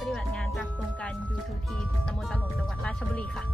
ปฏิบัติงานจากโครงการ U2T ตำบลตาหลวงจังหวัดราชบุรีค่ะ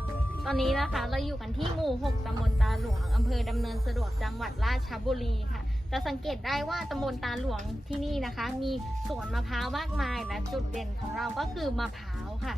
ตอนนี้นะคะเราอยู่กันที่หมู่ 6ตำบลตาหลวงอำเภอดำเนินสะดวกจังหวัดราชบุรีค่ะ จะสังเกตได้ว่าตำบลตาหลวงที่นี่นะคะ มีสวนมะพร้าวมากมายและจุดเด่นของเราก็คือมะพร้าวค่ะ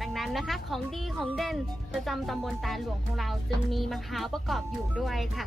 ดังนั้นนะคะของดีของเด่นประจำตำบลตาหลวงของเราจึงมีมะพร้าวประกอบอยู่ด้วยค่ะ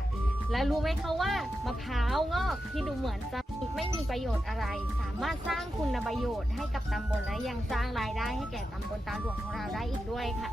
และรู้ไหมคะว่ามะพร้าวงอกที่ดูเหมือนจะไม่มีประโยชน์อะไร สามารถสร้างคุณประโยชน์ให้กับตำบลและยังสร้างรายได้ให้แก่ตำบลตาหลวงของเราได้อีกด้วยค่ะ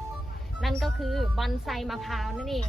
นั่นก็คือบอนไซมะพร้าวนั่นเอง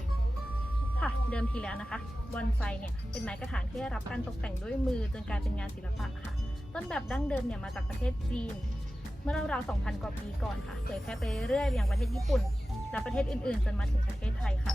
ค่ะเดิมทีแล้วนะคะบอนไซเนี่ยเป็นไม้กระถางที่ได้รับการตกแต่งด้วยมือจนกลายเป็นงานศิลปะค่ะ ต้นแบบดั้งเดิมเนี่ยมาจากประเทศจีน เมื่อราวๆ2,000 กว่าปีก่อนค่ะเผยแพร่ไปเรื่อยอย่างประเทศญี่ปุ่น และประเทศอื่นๆ จนมาถึงประเทศไทยค่ะ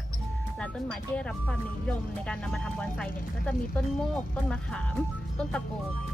และต้นไม้ที่ได้รับความนิยมในการนำมาทำบอนไซเนี่ยก็จะมีต้นโมก ต้นมะขาม ต้นตะโก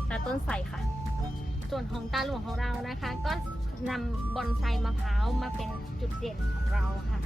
และต้นไทรค่ะ ส่วนของตาหลวงของเรานะคะ ก็นำบอนไซมะพร้าวมาเป็นจุดเด่นของเราค่ะ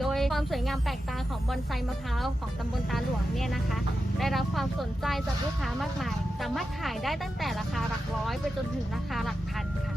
โดยความสวยงามแปลกตาของบอนไซมะพร้าวของตำบลตาหลวงเนี่ยนะคะ ได้รับความสนใจจากลูกค้ามากมาย สามารถขายได้ตั้งแต่ราคาหลักร้อยไปจนถึงราคาหลักพันค่ะ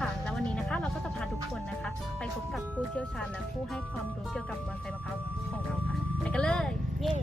ค่ะ แล้ววันนี้นะคะเราก็จะพาทุกคนนะคะ ไปพบกับผู้เชี่ยวชาญและผู้ให้ความรู้เกี่ยวกับบอนไซมะพร้าวของเราค่ะไปกันเลย เย่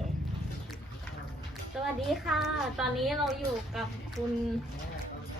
สวัสดีค่ะ ตอนนี้เราอยู่กับคุณ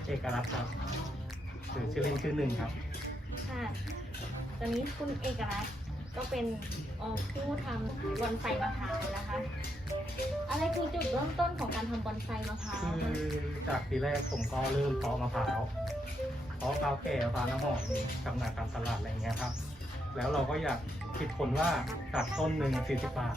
เอกลักษณ์ครับหรือชื่อเล่นชื่อหนึ่งครับ ค่ะ ตอนนี้คุณเอกลักษณ์ ก็เป็นเอ่อผู้ทำบอนไซมะพร้าวนะคะ อะไรคือจุดเริ่มต้นของการทำบอนไซมะพร้าวคือจากปีแรกผมก็เริ่มเพาะมะพร้าวเพาะกาวแก่มะพร้าวน้ำหอมจำหน่ายตามตลาดอะไรเงี้ยครับ แล้วเราก็อยากคิดผลว่าจากต้นหนึ่ง40บาท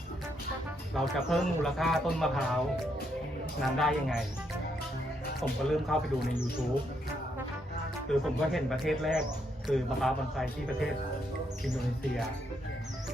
เราจะเพิ่มมูลค่าต้นมะพร้าวนั้นได้ยังไง ผมก็เริ่มเข้าไปดูใน YouTube คือผมก็เห็นประเทศแรก คือมะพร้าวบอนไซที่ประเทศอินโดนีเซีย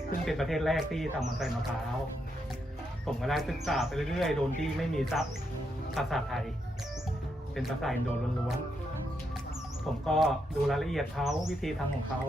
ซึ่งเป็นประเทศแรกที่ทำบอนไซมะพร้าว ผมก็ได้ศึกษาไปเรื่อยๆ โดยที่ไม่มีซับภาษาไทย เป็นภาษาอินโดล้วนๆ ผมก็ดูรายละเอียดเขาวิธีทำของเขา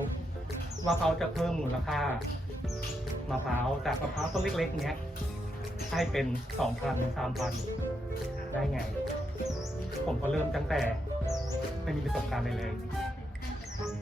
ว่าเขาจะเพิ่มมูลค่ามะพร้าวจากมะพร้าวต้นเล็กๆ เนี้ยให้เป็น2,000ถึง3,000ได้ไง ผมก็เริ่มตั้งแต่ไม่มีประสบการณ์เลยเลย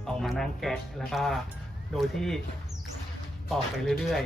เอามานั่งแกะแล้วก็โดยที่ ปอกไปเรื่อย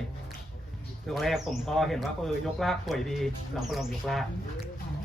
ๆตอนแรกผมก็เห็นว่าเออยกลากสวยดี เราก็ลองยกลาก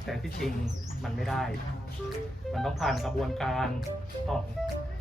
แต่ที่จริงมันไม่ได้ มันต้องผ่านกระบวนการของ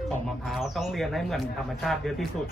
ของมะพร้าวต้องเรียนให้เหมือนธรรมชาติเยอะที่สุด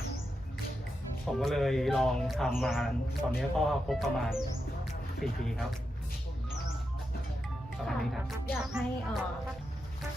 ผมก็เลยลองทำมาตอนนี้ก็ครบประมาณ4ปีครับประมาณนี้ครับ อยากให้เอ่อ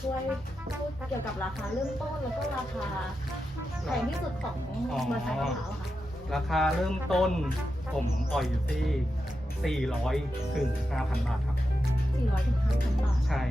ช่วยพูดเกี่ยวกับราคาเริ่มต้นแล้วก็ราคาแพงที่สุดของบอนไซมะพร้าวอะค่ะ ราคาเริ่มต้นผมปล่อยอยู่ที่ 400 ถึง 5,000 บาทครับ 400ถึง5,000 บาท ใช่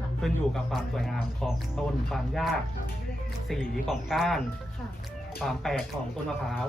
ค่ะขึ้นอยู่กับความสวยงามของต้นความยาก สีของก้าน ค่ะความแปลกของต้นมะพร้าว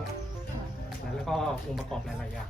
ค่ะแล้วก็องค์ประกอบหลายๆอย่าง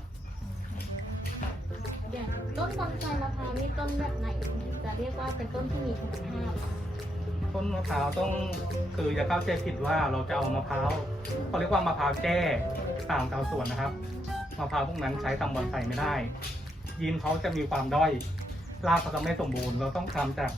อย่างต้นบอนไซมะพร้าวนี่ต้นแบบไหนจะเรียกว่าเป็นต้นที่มีคุณภาพคะ ต้นมะพร้าวต้องคืออย่าเข้าใจผิดว่าเราจะเอามะพร้าวเขาเรียกว่ามะพร้าวแจ้ต่ามชาวสวนนะครับมะพร้าวพวกนั้นใช้ทำบอนไซไม่ได้ ยีนเขาจะมีความด้อยรากเขาจะไม่สมบูรณ์ เราต้องทำจาก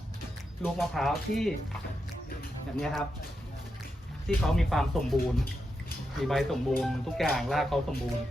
ลูกมะพร้าวที่แบบนี้ครับ ที่เขามีความสมบูรณ์ มีใบสมบูรณ์ ทุกอย่างรากเขาสมบูรณ์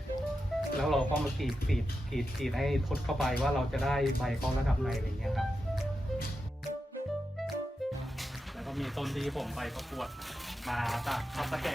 แล้วเราก็มากรีดกรีดกรีดกรีดให้ทดเข้าไปว่าเราจะได้ใบเขาระดับไหนอะไรอย่างเงี้ยครับ มีต้นที่ผมไปประกวดมาจากทับสแก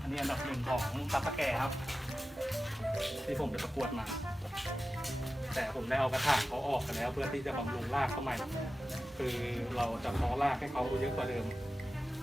อันนี้อันดับหนึ่งของทับสแกครับ ที่ผมไปประกวดมา แต่ผมได้เอากระถางเขาออกกันแล้ว เพื่อที่จะบำรุงรากเขาใหม่ คือเราจะเพาะรากให้เขาเยอะกว่าเดิม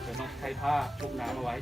เดี๋ยวต้องใช้ผ้าชุบน้ำเอาไว้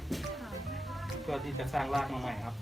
เพื่อที่จะสร้างรากมาใหม่ครับ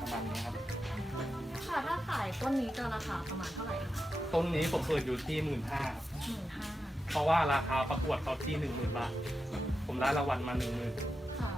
ประมาณนี้ครับ ค่ะ ถ้าขายต้นนี้จะราคาประมาณเท่าไหร่คะต้นนี้ผมเปิดอยู่ที่หมื่นห้าหมื่นห้าเพราะว่าราคาประกวดเขาที่หนึ่งหมื่นบาท ผมได้รางวัลมาหนึ่งหมื่นค่ะ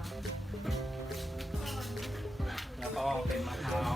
แล้วก็เป็นมะพร้าว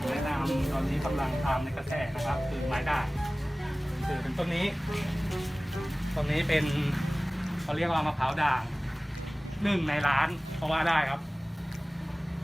ผมแนะนำตอนนี้กำลังทำในกระแสนะครับ คือไม้ด่างคือเป็นต้นนี้ต้นนี้เป็นเขาเรียกว่ามะพร้าวด่างหนึ่งในร้านเพราะว่าได้ครับ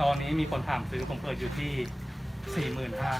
ตอนนี้มีคนถามซื้อผมเปิดอยู่ที่ สี่หมื่นห้า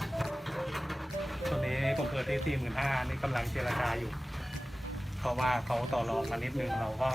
ตัวนี้ผมเปิดที่สี่หมื่นห้านี่กำลังเจรจาอยู่ เพราะว่าเขาต่อรองมานิดนึงเราก็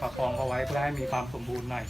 ประคองเขาไว้เพื่อให้มีความสมบูรณ์หน่อย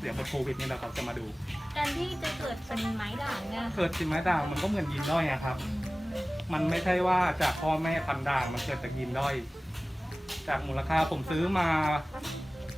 เดี๋ยวพอโควิดนี่แหละเขาจะมาดู การที่จะเกิดเป็นไม้ด่างเนี่ยเกิดชินไม้ด่างมันก็เหมือนยีนด้อยอะครับ มันไม่ใช่ว่าจากพ่อแม่พันธุ์ด่างมันเกิดจากยีนด้อย จากมูลค่าผมซื้อมา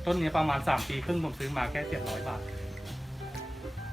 ต้นนี้ประมาณสามปีครึ่งผมซื้อมาแค่เจ็ดร้อยบาท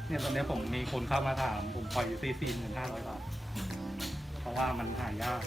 เนี่ยตอนนี้ผมมีคนเข้ามาถาม ผมปล่อยอยู่ที่สี่หมื่นห้าร้อยบาท เพราะว่ามันหายาก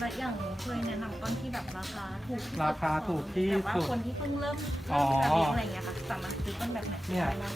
และอย่างเคยแนะนำต้นที่แบบราคาถูกที่สุดราคาถูกที่แต่ว่าสุดคนที่เพิ่งเริ่มอ๋เริ่อมการเลี้ยงอะไรอย่างเงี้ยค่ะสามารถซื้อต้นแบบไหนเนี่ย ได้บ้าง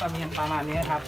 ประมาณประมาณนี้ครับ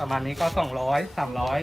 ประมาณนี้ก็สองร้อยสามร้อย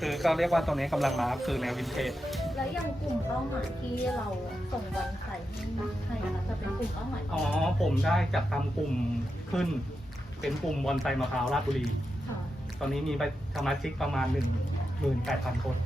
คือก็เรียกว่าตัวนี้กำลังมาคือแนววินเทจ แล้วอย่างกลุ่มเป้าหมายที่เราส่งวั นใส่ให้ให้นะคะจะเป็นกลุ่มเป้าหมายอ๋อผมได้จัดทำกลุ่มขึ้น เป็นกลุ่มบอนไซมะพร้าวราชบุรี ค่ะตอนนี้มีสมาชิกประมาณหนึ่งหมื่นแปดพันคน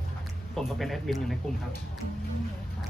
ผมก็เป็นแอดมินอยู่ในกลุ่มครับ อืมค่ะ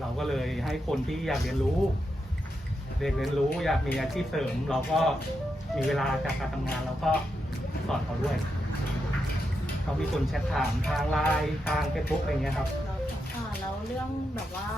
เราก็เลยให้คนที่อยากเรียนรู้เด็กเรียนรู้อยากมีอาชีพเสริม เราก็มีเวลาจากการทำงานเราก็สอนเขาด้วย เขามีคนแชทถามทางไลน์ทางเฟซบุ๊กอะไรเงี้ยครับ เราค่ะแล้วเรื่องแบบว่า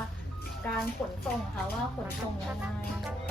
การขนส่งค่ะว่าขนส่งยังไง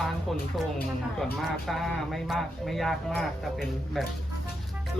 การขนส่งส่วนมากถ้าไม่มากไม่ยากมาก จะเป็นแบบ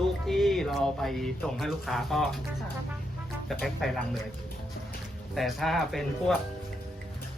ลูกที่เราเอาไปส่งให้ลูกค้าก็ค่ะจะแพ็คใส่ลังเลย แต่ถ้าเป็นพวก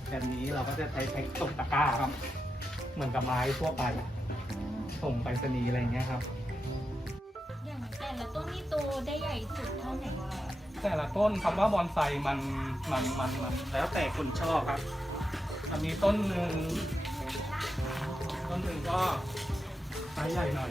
แบบนี้เราก็จะใช้แพ็คส่งตะกร้าครับ เหมือนกับไม้ทั่วไป ส่งไปรษณีย์อะไรเงี้ยครับ อย่างแต่ละต้นนี่โตได้ใหญ่สุดเท่าไหร่คะ แต่ละต้นคำว่าบอนไซมันมันมันมันแล้วแต่คนชอบครับมันมีต้นหนึ่งต้นหนึ่งก็ไซส์ใหญ่หน่อย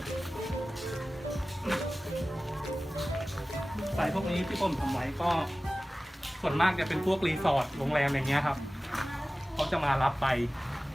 ไซส์พวกนี้ที่ผมทำไว้ก็ ส่วนมากจะเป็นพวกรีสอร์ทโรงแรมอย่างเงี้ยครับเขาจะมารับไป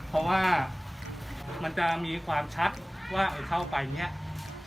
เพราะว่ามันจะมีความชัดว่าเออเข้าไปเนี้ย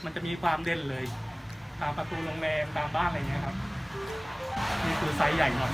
มันจะมีความเด่นเลย ตามประตูโรงแรมตามบ้านอะไรเงี้ยครับ นี่คือไซส์ใหญ่หน่อย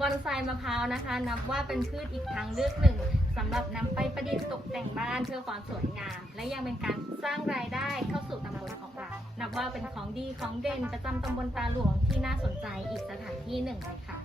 บอนไซมะพร้าวนะคะ นับว่าเป็นพืชอีกทางเลือกหนึ่งสำหรับนำไปประดิษฐ์ตกแต่งบ้านเพื่อความสวยงาม และยังเป็นการสร้างรายได้เข้าสู่ตำบลของเรา นับว่าเป็นของดีของเด่นประจำตำบลตาหลวงที่น่าสนใจอีกสถานที่หนึ่งเลยค่ะ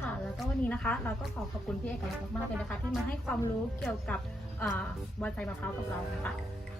ค่ะแล้วก็วันนี้นะคะ เราก็ขอขอบคุณพี่เอกลักษณ์มากๆเลยนะคะ ที่มาให้ความรู้เกี่ยวกับอ่าวันใจมะพร้าวกับเรานะคะ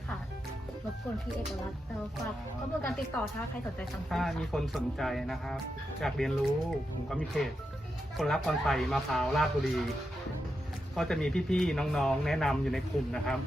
ค่ะรบกวนพี่เอกลักษณ์เราฝากข้อมูลการติดต่อถ้าใครสนใจสั่งซื้ถ้าอมีคนสนใจนะครับอยากเรียนรู้ผมก็มีเพจคนรักบอนไซมะพร้าวราชบุรี ก็จะมีพี่ๆน้องๆ แนะนำอยู่ในกลุ่มนะครับ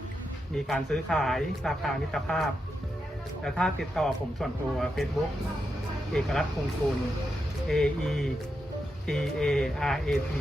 มีการซื้อขายราคามิตรภาพ แต่ถ้าติดต่อผมส่วนตัว Facebook เอกลักษณ์คงคุณ A E T A R A T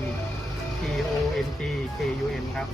T O N G K U N ครับ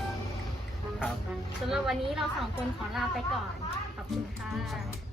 ครับสำหรับวันนี้เราสองคนขอลาไปก่อน ขอบคุณค่ะ